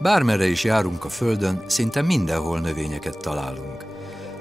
Bármerre is járunk a földön, szinte mindenhol növényeket találunk.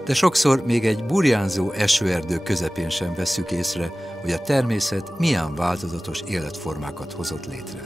De sokszor még egy burjánzó esőerdő közepén sem vesszük észre, hogy a természet milyen változatos életformákat hozott létre.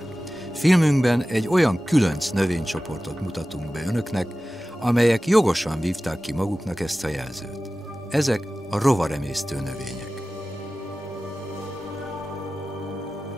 Filmünkben egy olyan különc növénycsoportot mutatunk be önöknek, amelyek jogosan vívták ki maguknak ezt a jelzőt. Ezek a rovaremésztő növények.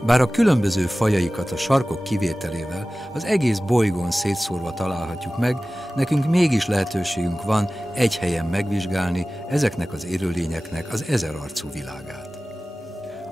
Bár a különböző fajaikat a sarkok kivételével az egész bolygón szétszórva találhatjuk meg, nekünk mégis lehetőségünk van egy helyen megvizsgálni ezeknek az élőlényeknek az ezerarcú világát.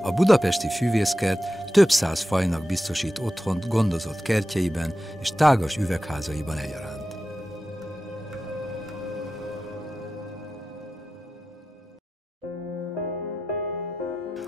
A budapesti fűvészkert több száz fajnak biztosít otthont gondozott kertjeiben és tágas üvegházaiban egyaránt.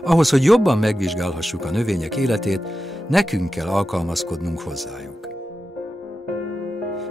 Ahhoz, hogy jobban megvizsgálhassuk a növények életét, nekünk kell alkalmazkodnunk hozzájuk.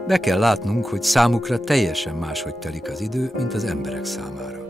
Be kell látnunk, hogy számukra teljesen máshogy telik az idő, mint az emberek számára.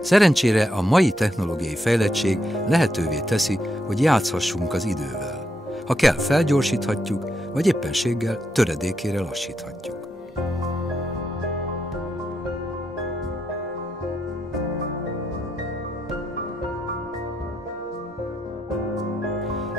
Szerencsére a mai technológiai fejlettség lehetővé teszi, hogy játszhassunk az idővel. Ha kell, felgyorsíthatjuk, vagy éppenséggel töredékére lassíthatjuk.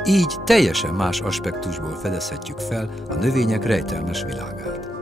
Így teljesen más aspektusból fedezhetjük fel a növények rejtelmes világát.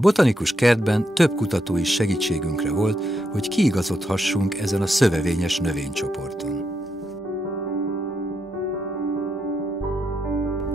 Botanikus kertben több kutató is segítségünkre volt, hogy kiigazodhassunk ezen a szövevényes növénycsoporton.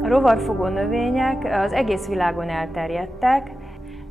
A rovarfogó növények az egész világon elterjedtek.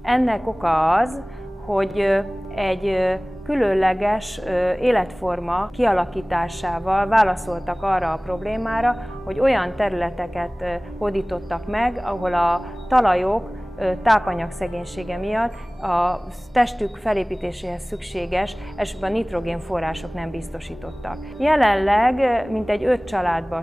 Ennek oka az, hogy egy különleges életforma kialakításával válaszoltak arra a problémára, hogy olyan területeket hódítottak meg, ahol a talajok tápanyag szegénysége miatt a testük felépítéséhez szükséges, esetben nitrogén források nem biztosítottak. Jelenleg mintegy öt családba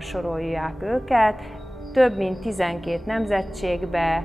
sorolják őket, több mint 12 nemzetségbe,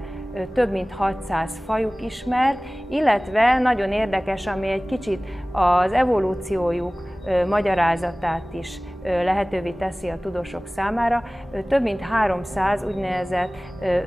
több mint 600 fajuk ismert, illetve nagyon érdekes, ami egy kicsit az evolúciójuk magyarázatát is lehetővé teszi a tudósok számára. Több mint 300 úgynevezett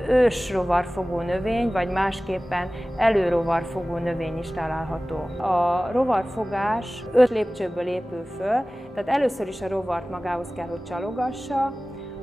ősrovarfogó növény, vagy másképpen előrovarfogó növény is található. A rovarfogás öt lépcsőből épül föl, tehát először is a rovart magához kell, hogy csalogassa,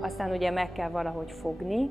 aztán ugye meg kell valahogy fogni,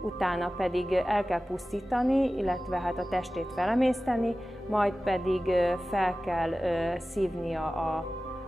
utána pedig el kell pusztítani, illetve hát a testét felemészteni, majd pedig fel kell szívnia a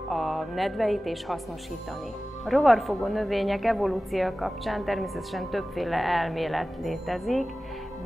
a nedveit és hasznosítani. A rovarfogó növények evolúció kapcsán természetesen többféle elmélet létezik,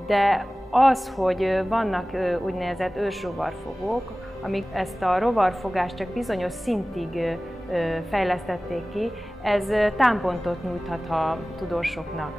de az, hogy vannak úgynevezett ősrovarfogók, amik ezt a rovarfogást csak bizonyos szintig fejlesztették ki, ez támpontot nyújthat a tudósoknak.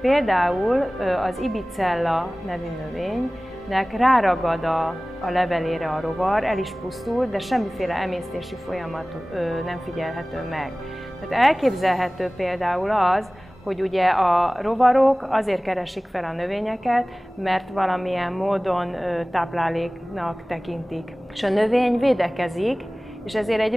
Például az Ibicella nevű növény, nek ráragad a, a levelére a rovar, el is pusztul, de semmiféle emésztési folyamat ö, nem figyelhető meg. Tehát elképzelhető például az, hogy ugye a rovarok azért keresik fel a növényeket, mert valamilyen módon tápláléknak tekintik. És a növény védekezik, és ezért egy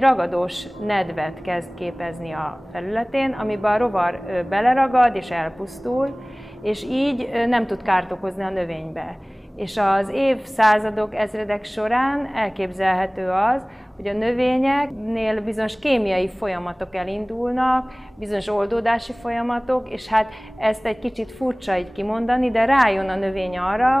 ragadós nedvet kezd képezni a felületén, amiben a rovar beleragad és elpusztul, és így nem tud kárt okozni a növénybe. És az évszázadok, ezredek során elképzelhető az, hogy a növényeknél bizonyos kémiai folyamatok elindulnak, bizonyos oldódási folyamatok, és hát ezt egy kicsit furcsa így kimondani, de rájön a növény arra,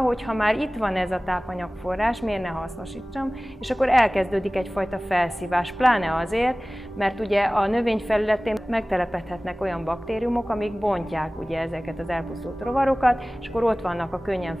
hogy ha már itt van ez a tápanyagforrás, miért ne hasznosítsam, és akkor elkezdődik egyfajta felszívás, pláne azért, mert ugye a növény felületén megtelepedhetnek olyan baktériumok, amik bontják ugye ezeket az elpusztult rovarokat, és akkor ott vannak a könnyen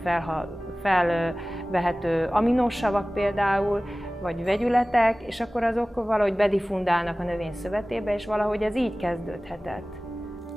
felvehető aminósavak például, vagy vegyületek, és akkor azok valahogy bedifundálnak a növény szövetébe, és valahogy ez így kezdődhetett.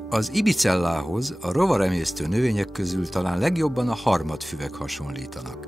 Az ibicellához a rovaremésztő növények közül talán legjobban a harmadfüvek hasonlítanak.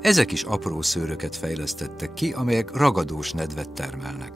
Ezek is apró szőröket fejlesztettek ki, amelyek ragadós nedvet termelnek.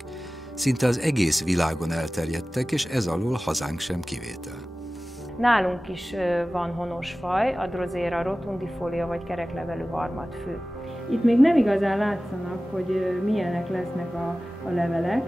Szinte az egész világon elterjedtek, és ez alól hazánk sem kivétel. Nálunk is van honos faj, a Drosera rotundifolia vagy kereklevelű harmadfű. Itt még nem igazán látszanak, hogy milyenek lesznek a, a levelek,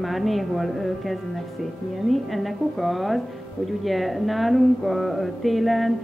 már néhol kezdenek szétnyílni. Ennek oka az, hogy ugye nálunk a télen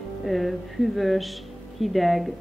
hűvös, hideg,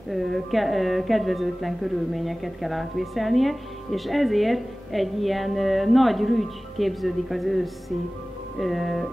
kedvezőtlen körülményeket kell átvészelnie, és ezért egy ilyen nagy rügy képződik az őszi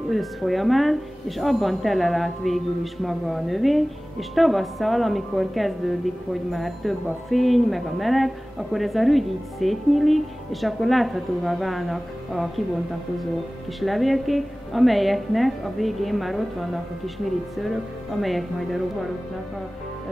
ősz folyamán, és abban telel át végül is maga a növény, és tavasszal, amikor kezdődik, hogy már több a fény, meg a meleg, akkor ez a rügy így szétnyílik, és akkor láthatóvá válnak a kibontakozó kis levélkék, amelyeknek a végén már ott vannak a kis szőrök, amelyek majd a rovaroknak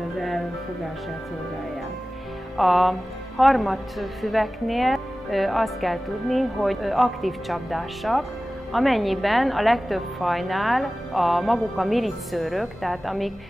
az elfogását szolgálják. A harmadfüveknél azt kell tudni, hogy aktív csapdásak, amennyiben a legtöbb fajnál a maguk a miricszőrök, tehát amik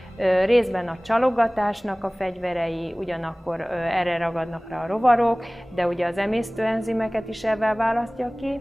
részben a csalogatásnak a fegyverei, ugyanakkor erre ragadnak rá a rovarok, de ugye az emésztőenzimeket is ebben választja ki,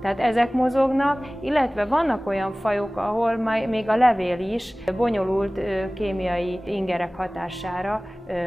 tehát ezek mozognak, illetve vannak olyan fajok, ahol még a levél is bonyolult kémiai ingerek hatására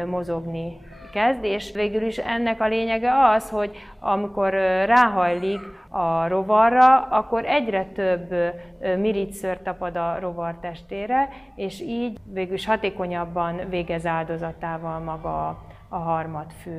mozogni kezd, és végül is ennek a lényege az, hogy amikor ráhajlik a rovarra, akkor egyre több miricször tapad a rovar testére, és így végül is hatékonyabban végez áldozatával maga a harmadfű.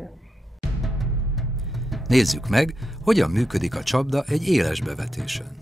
Nézzük meg, hogyan működik a csapda egy éles bevetésen.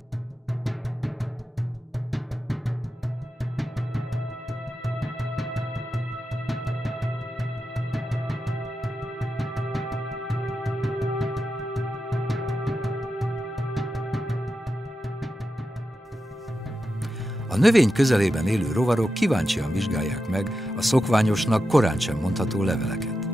Növény közelében élő rovarok kíváncsian vizsgálják meg a szokványosnak korán sem mondható leveleket.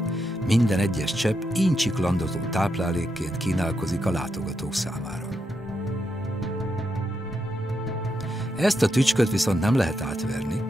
Minden egyes csepp incsiklandozó táplálékként kínálkozik a látogatók számára. Ezt a tücsköt viszont nem lehet átverni,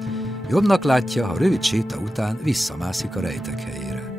jobbnak látja, ha rövid séta után visszamászik a rejtek helyére.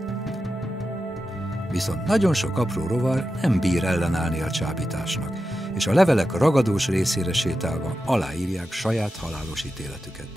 Viszont nagyon sok apró rovar nem bír ellenállni a csábításnak, és a levelek ragadós részére sétálva aláírják saját halálos ítéletüket.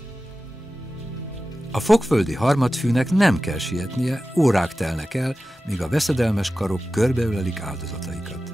A fogföldi harmadfűnek nem kell sietnie, órák telnek el, míg a veszedelmes karok körbeölelik áldozataikat.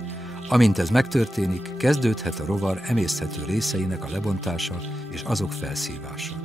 Amint ez megtörténik, kezdődhet a rovar emészthető részeinek a lebontása és azok felszívása.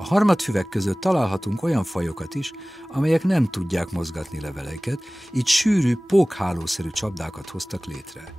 A harmadfüvek között találhatunk olyan fajokat is, amelyek nem tudják mozgatni leveleiket, így sűrű, pókhálószerű csapdákat hoztak létre.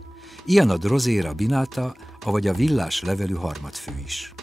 Ilyen a drozéra bináta, avagy a villás levelű harmadfű is.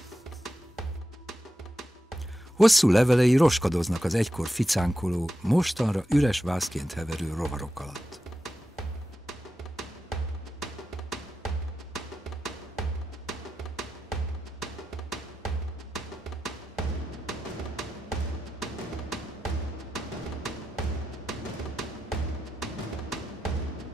Hosszú levelei roskadoznak az egykor ficánkoló, mostanra üres vászként heverő rovarok alatt.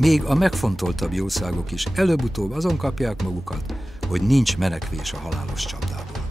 Még a megfontoltabb jószágok is előbb-utóbb azon kapják magukat, hogy nincs menekvés a halálos csapdából.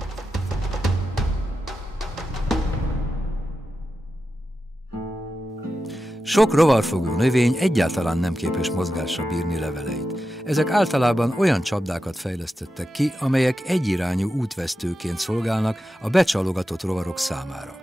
Sok rovarfogó növény egyáltalán nem képes mozgásra bírni leveleit. Ezek általában olyan csapdákat fejlesztettek ki, amelyek egyirányú útvesztőként szolgálnak a becsalogatott rovarok számára.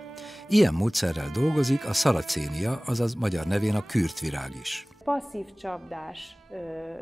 Ilyen módszerrel dolgozik a szaracénia, azaz magyar nevén a kürtvirág is passzív csapdás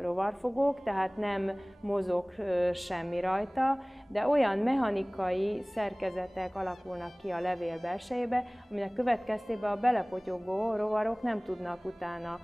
rovarfogók, tehát nem mozog semmi rajta, de olyan mechanikai szerkezetek alakulnak ki a levél belsejébe, aminek következtében a belepotyogó rovarok nem tudnak utána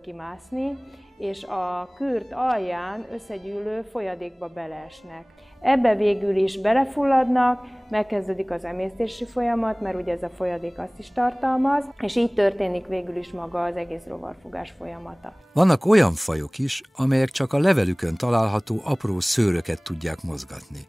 kimászni, és a kürt alján összegyűlő folyadékba beleesnek. Ebbe végül is belefulladnak, megkezdődik az emésztési folyamat, mert ugye ez a folyadék azt is tartalmaz, és így történik végül is maga az egész rovarfogás folyamata. Vannak olyan fajok is, amelyek csak a levelükön található apró szőröket tudják mozgatni.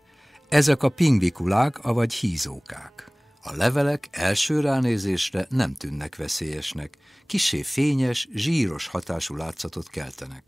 Ezek a pingvikulák, avagy hízókák. A levelek első ránézésre nem tűnnek veszélyesnek, kisé fényes, zsíros hatású látszatot keltenek.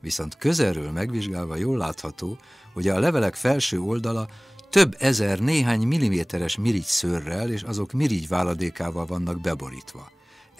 Viszont közelről megvizsgálva jól látható, hogy a levelek felső oldala több ezer néhány milliméteres mirigy szőrrel és azok mirigy váladékával vannak beborítva.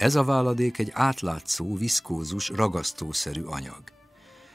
Ez a váladék egy átlátszó, viszkózus, ragasztószerű anyag.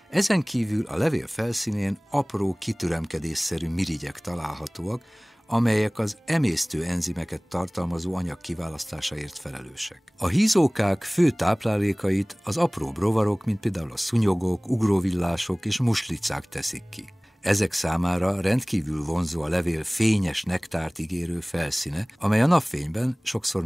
Ezen kívül a levél felszínén apró kitüremkedésszerű mirigyek találhatóak, amelyek az emésztő enzimeket tartalmazó anyag kiválasztásáért felelősek. A hízókák fő táplálékait az apró brovarok, mint például a szúnyogok, ugróvillások és muslicák teszik ki. Ezek számára rendkívül vonzó a levél fényes nektárt ígérő felszíne, amely a napfényben sokszor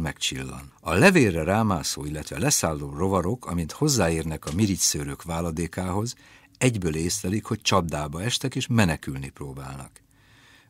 megcsillan. A levélre rámászó, illetve leszálló rovarok, amint hozzáérnek a mirigyszőrök váladékához, egyből észlelik, hogy csapdába estek és menekülni próbálnak.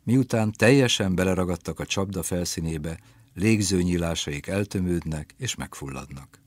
Miután teljesen beleragadtak a csapda felszínébe, légzőnyílásaik eltömődnek és megfulladnak.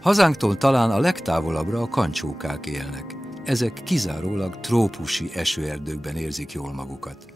Hazánktól talán a legtávolabbra a kancsókák élnek. Ezek kizárólag trópusi esőerdőkben érzik jól magukat.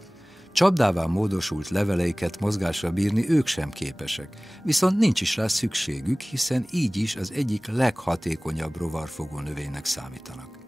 Csapdává módosult leveleiket mozgásra bírni ők sem képesek, viszont nincs is rá szükségük, hiszen így is az egyik leghatékonyabb rovarfogó növénynek számítanak.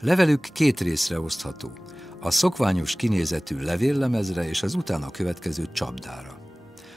Levelük két részre osztható, a szokványos kinézetű levéllemezre és az utána következő csapdára.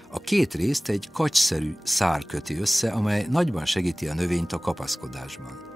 A két részt egy kacsszerű szár köti össze, amely nagyban segíti a növényt a kapaszkodásban.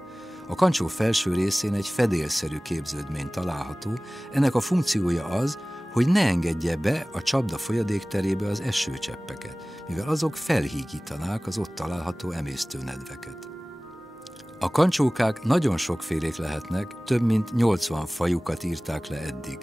A kancsó felső részén egy fedélszerű képződmény található, ennek a funkciója az, hogy ne engedje be a csapda folyadékterébe az esőcseppeket, mivel azok felhígítanák az ott található emésztőnedveket. A kancsókák nagyon sokfélék lehetnek, több mint 80 fajukat írták le eddig.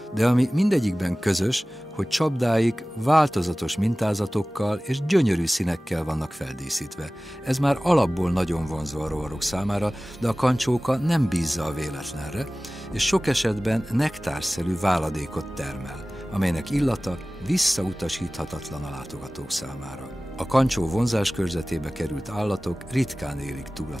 De ami mindegyikben közös, hogy csapdáik változatos mintázatokkal és gyönyörű színekkel vannak feldíszítve. Ez már alapból nagyon vonzó a rovarok számára, de a kancsóka nem bízza a véletlenre, és sok esetben nektárszerű váladékot termel, amelynek illata visszautasíthatatlan a látogatók számára. A kancsó vonzás körzetébe került állatok ritkán élik túl a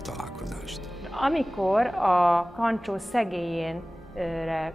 találkozást. Amikor a kancsó szegélyén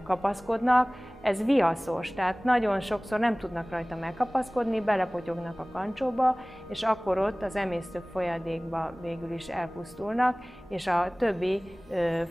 kapaszkodnak, ez viaszos, tehát nagyon sokszor nem tudnak rajta megkapaszkodni, belepotyognak a kancsóba, és akkor ott az emésztő folyadékba végül is elpusztulnak, és a többi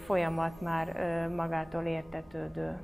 folyamat már magától értetődő.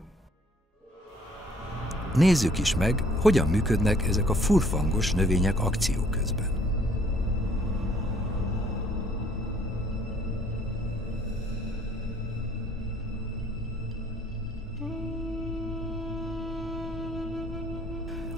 Nézzük is meg, hogyan működnek ezek a furfangos növények akció közben.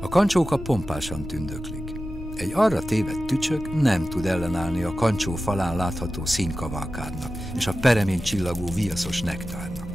A kancsóka pompásan tündöklik. Egy arra tévedt tücsök nem tud ellenállni a kancsó falán látható színkavalkádnak és a peremén csillagó viaszos nektárnak.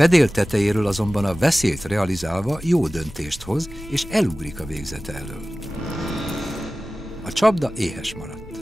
Fedél tetejéről azonban a veszélyt realizálva jó döntést hoz, és elugrik a végzete elől. A csapda éhes maradt.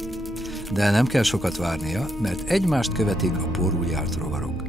De nem kell sokat várnia, mert egymást követik a porul rovarok.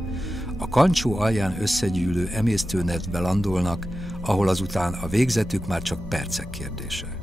A kancsó alján összegyűlő emésztőnetbe landolnak, ahol azután a végzetük már csak percek kérdése.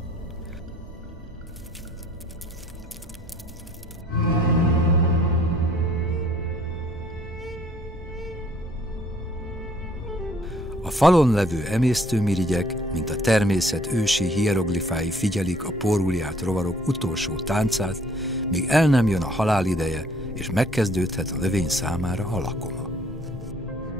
Falon levő emésztőmirigyek, mint a természet ősi hieroglifái figyelik a porulját rovarok utolsó táncát, míg el nem jön a halál ideje, és megkezdődhet a növény számára a lakoma.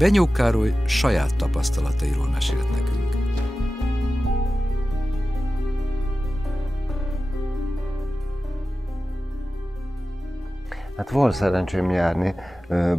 Benyó Károly saját tapasztalatairól mesélt nekünk. Hát volt szerencsém járni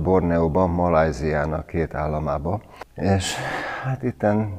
Borneóban, Malajziának két államába, és hát itten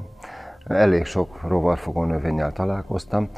elég sok rovarfogó növényel találkoztam,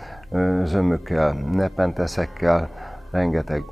zömökkel, nepenteszekkel, rengeteg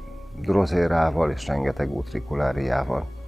drozérával és rengeteg utrikuláriával.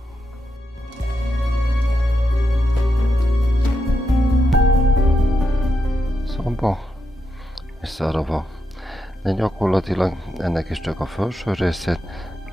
Abba, összearava. De gyakorlatilag ennek is csak a felső részét,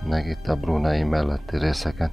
meg itt a brunai melletti részeket.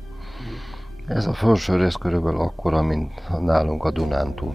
Ez a felső rész körülbelül akkora, mint nálunk a Dunántúl.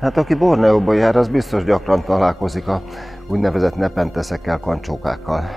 Hát aki Borneóban jár, az biztos gyakran találkozik a úgynevezett nepenteszekkel, kancsókákkal.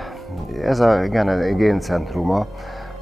Ez a géncentruma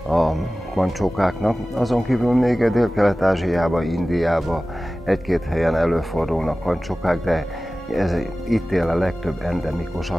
a mancsókáknak. Azon kívül még Dél-Kelet-Ázsiába, Indiába egy-két helyen előfordulnak kancsókák, de ez, itt él a legtöbb endemikus,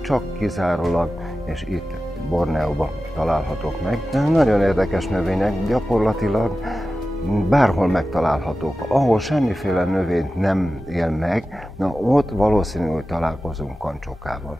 csak kizárólag, és itt Borneóban találhatók meg. Nagyon érdekes növények, gyakorlatilag bárhol megtalálhatók. Ahol semmiféle növényt nem él meg, na ott valószínű, hogy találkozunk kancsókával.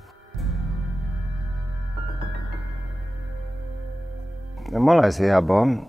Malajziában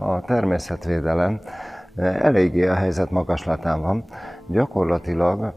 a természetvédelem eléggé a helyzet magaslatán van. Gyakorlatilag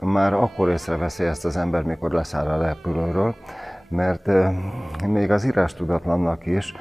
már akkor észreveszi ezt az ember, mikor leszáll a repülőről, mert még az írás tudatlannak is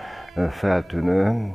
feltűnő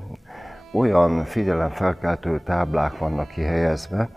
olyan figyelemfelkeltő táblák vannak kihelyezve,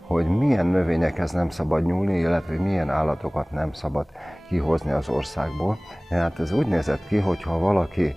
hogy milyen növényekhez nem szabad nyúlni, illetve milyen állatokat nem szabad kihozni az országból. Hát ez úgy nézett ki, hogyha valaki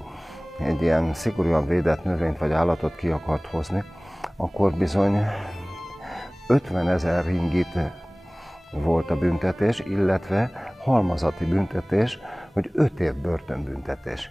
egy ilyen szigorúan védett növényt vagy állatot ki akart hozni, akkor bizony 50 ezer ringit volt a büntetés, illetve halmazati büntetés, hogy 5 év börtönbüntetés.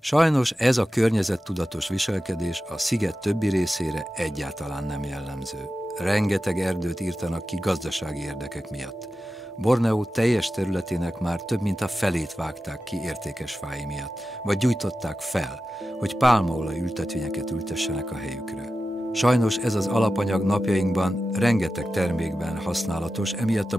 Sajnos ez a környezettudatos viselkedés a sziget többi részére egyáltalán nem jellemző. Rengeteg erdőt írtanak ki gazdasági érdekek miatt. Borneo teljes területének már több mint a felét vágták ki értékes fái miatt, vagy gyújtották fel, hogy pálmaolaj ültetvényeket ültessenek a helyükre. Sajnos ez az alapanyag napjainkban rengeteg termékben használatos, emiatt a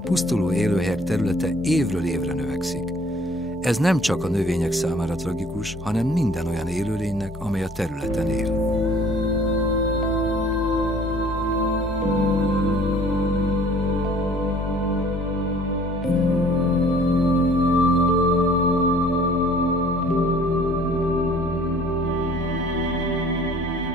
pusztuló élőhelyek területe évről évre növekszik. Ez nem csak a növények számára tragikus, hanem minden olyan élőlénynek, amely a területen él.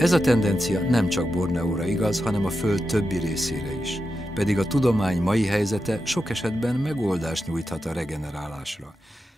Ez a tendencia nem csak Borneóra igaz, hanem a Föld többi részére is. Pedig a tudomány mai helyzete sok esetben megoldást nyújthat a regenerálásra.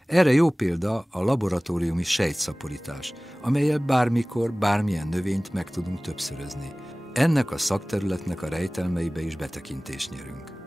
Erre jó példa a laboratóriumi sejtszaporítás, amelyel bármikor, bármilyen növényt meg tudunk többszörözni. Ennek a szakterületnek a rejtelmeibe is betekintést nyerünk.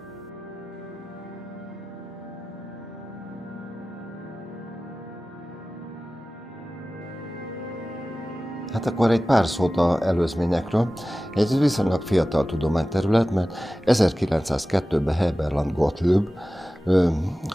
Hát akkor egy pár szót a előzményekről. Egy viszonylag fiatal tudományterület, mert 1902-ben Heberland Gottlieb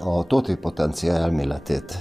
a totipotencia elméletét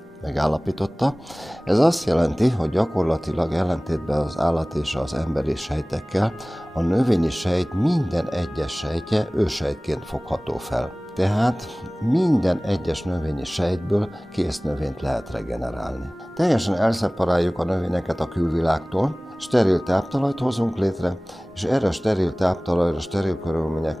megállapította. Ez azt jelenti, hogy gyakorlatilag ellentétben az állat és az emberi sejtekkel, a növényi sejt minden egyes sejtje ősejtként fogható fel. Tehát minden egyes növényi sejtből kész növényt lehet regenerálni. Teljesen elszeparáljuk a növényeket a külvilágtól, steril táptalajt hozunk létre, és erre a steril táptalajra, steril körülmények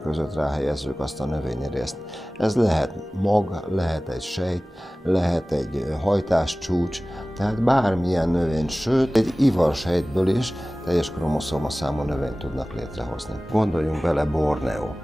között ráhelyezzük azt a növényi részt. Ez lehet mag, lehet egy sejt, lehet egy hajtáscsúcs, tehát bármilyen növény, sőt egy ivarsejtből is teljes kromoszoma számú növényt tudnak létrehozni. Gondoljunk bele Borneo.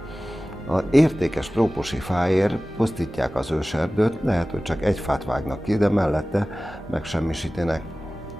A értékes trópusi fáért pusztítják az őserdőt, lehet, hogy csak egy fát vágnak ki, de mellette megsemmisítenek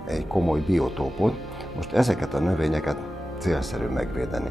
egy komoly biotópot. Most ezeket a növényeket célszerű megvédeni.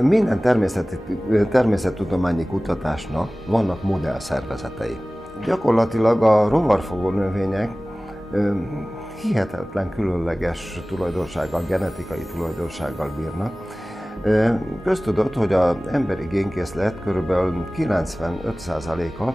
Minden természeti, természettudományi kutatásnak vannak modellszervezetei. Gyakorlatilag a rovarfogó növények hihetetlen különleges tulajdonsággal, genetikai tulajdonsággal bírnak, Köztudott, hogy az emberi génkészlet kb. 95%-a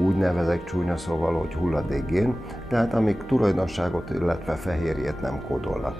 úgynevezett csúnya szóval, hogy hulladékgén, tehát amik tulajdonságot, illetve fehérjét nem kódolnak.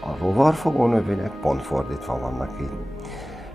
A rovarfogó növények pont fordítva vannak így.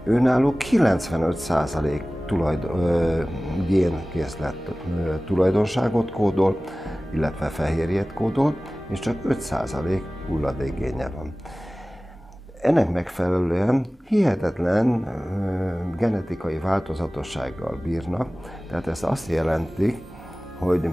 Őnáluk 95% tulajd, ö, génkészlet tulajdonságot kódol, illetve fehérjét kódol, és csak 5% hulladékgénje van. Ennek megfelelően hihetetlen genetikai változatossággal bírnak, tehát ez azt jelenti, hogy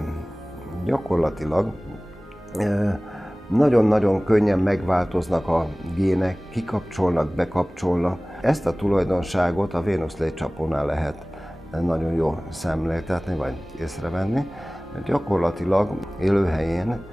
gyakorlatilag nagyon-nagyon könnyen megváltoznak a gének, kikapcsolnak, bekapcsolnak. Ezt a tulajdonságot a Vénusz létcsapónál lehet nagyon jól szemléltetni, vagy észrevenni, mert gyakorlatilag élőhelyén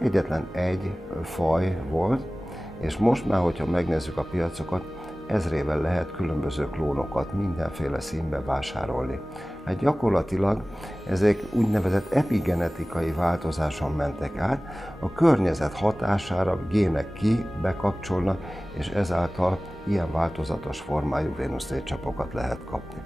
egyetlen egy faj volt, És most már, hogyha megnézzük a piacokat, ezrével lehet különböző klónokat mindenféle színbe vásárolni. Hát gyakorlatilag ezek úgynevezett epigenetikai változáson mentek át, a környezet hatására gének ki bekapcsolnak, és ezáltal ilyen változatos formájú Vénusz csapokat lehet kapni.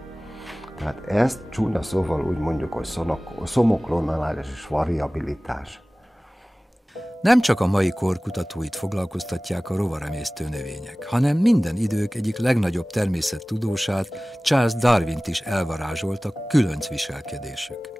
Tehát ezt csúnya szóval úgy mondjuk, hogy szomoklonális variabilitás. Nem csak a mai kor kutatóit foglalkoztatják a rovaremésztő növények, hanem minden idők egyik legnagyobb természettudósát, Charles Darwint is elvarázsoltak különc viselkedésük.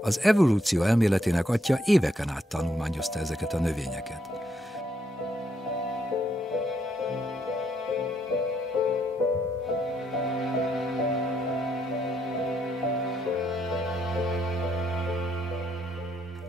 Az evolúció elméletének atya éveken át tanulmányozta ezeket a növényeket.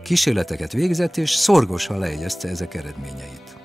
Kísérleteket végzett, és szorgosan lejegyezte ezek eredményeit.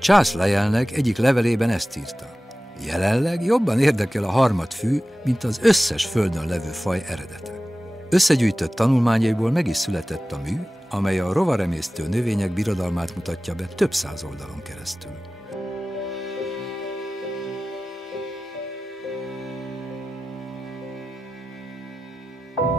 Charles Lyellnek egyik levelében ezt írta. Jelenleg jobban érdekel a harmadfű, mint az összes földön levő faj eredete. Összegyűjtött tanulmányaiból meg is született a mű, amely a rovaremésztő növények birodalmát mutatja be több száz oldalon keresztül.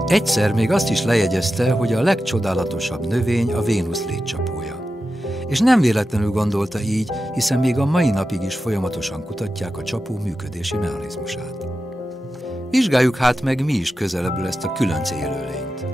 Egyszer még azt is lejegyezte, hogy a legcsodálatosabb növény a Vénusz létcsapója. És nem véletlenül gondolta így, hiszen még a mai napig is folyamatosan kutatják a csapó működési mechanizmusát. Vizsgáljuk hát meg mi is közelebbül ezt a különc élőlényt.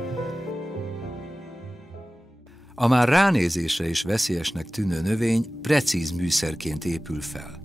A már ránézésre is veszélyesnek tűnő növény precíz műszerként épül fel.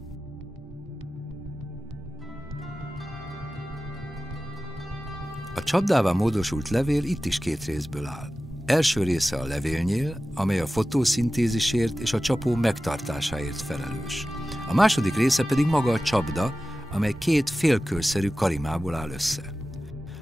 A csapdává módosult levél itt is két részből áll. Első része a levélnyél, amely a fotoszintézisért és a csapó megtartásáért felelős. A második része pedig maga a csapda, amely két félkörszerű karimából áll össze.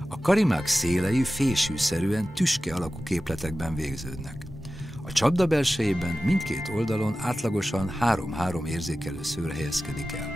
A karimák szélei fésűszerűen tüske alakú képletekben végződnek. A csapda belsejében mindkét oldalon átlagosan három-három érzékelő szőr helyezkedik el.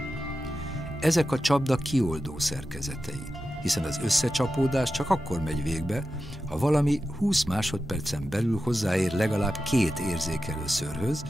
Ezek a csapda kioldó szerkezetei hiszen az összecsapódás csak akkor megy végbe, ha valami 20 másodpercen belül hozzáér legalább két érzékelő szörhöz,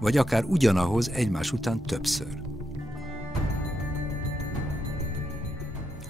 vagy akár ugyanahoz egymás után többször.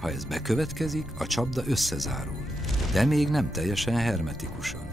Ha ez bekövetkezik, a csapda összezárul, de még nem teljesen hermetikusan.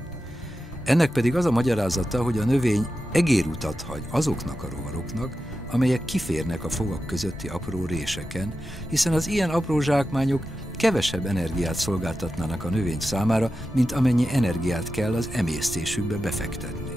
Ennek pedig az a magyarázata, hogy a növény egérutat hagy azoknak a rovaroknak, amelyek kiférnek a fogak közötti apró réseken, hiszen az ilyen apró zsákmányok kevesebb energiát szolgáltatnának a növény számára, mint amennyi energiát kell az emésztésükbe befektetni.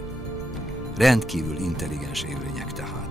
Rendkívül intelligens élőnyek tehát.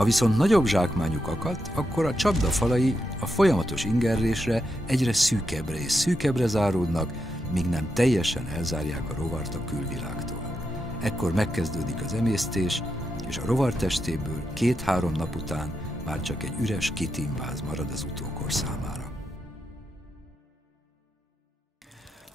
Ha viszont nagyobb zsákmányuk akadt, akkor a csapda falai a folyamatos ingerlésre egyre szűkebbre és szűkebbre záródnak, míg nem teljesen elzárják a rovart a külvilágtól. Ekkor megkezdődik az emésztés, és a rovar testéből két-három nap után már csak egy üres kitimváz marad az utókor számára.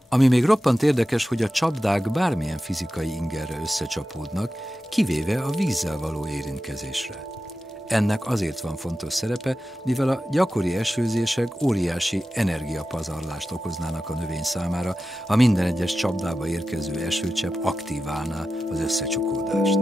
Ami még roppant érdekes, hogy a csapdák bármilyen fizikai ingerre összecsapódnak, kivéve a vízzel való érintkezésre. Ennek azért van fontos szerepe, mivel a gyakori esőzések óriási energiapazarlást okoznának a növény számára, ha minden egyes csapdába érkező esőcsepp aktiválná az összecsukódást.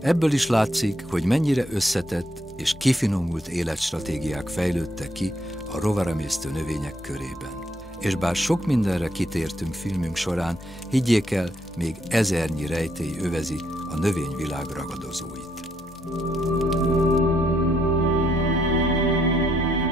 Ebből is látszik, hogy mennyire összetett és kifinomult életstratégiák fejlődtek ki a rovaremésztő növények körében és bár sok mindenre kitértünk filmünk során, higgyék el, még ezernyi rejtély övezi a növényvilág ragadozóit.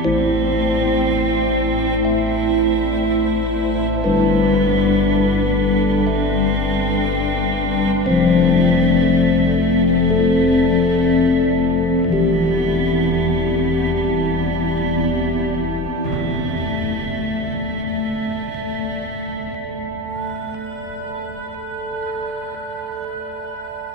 thank you